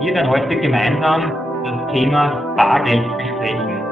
Wir werden heute gemeinsam das Thema Bargeld besprechen.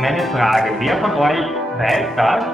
Meine Frage, wer von euch weiß das?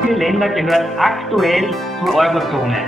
Wie viele Länder gehören aktuell zur Eurozone?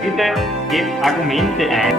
Bitte gebt Argumente ein.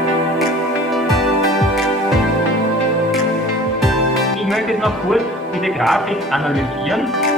Ich möchte jetzt noch kurz diese Grafik analysieren.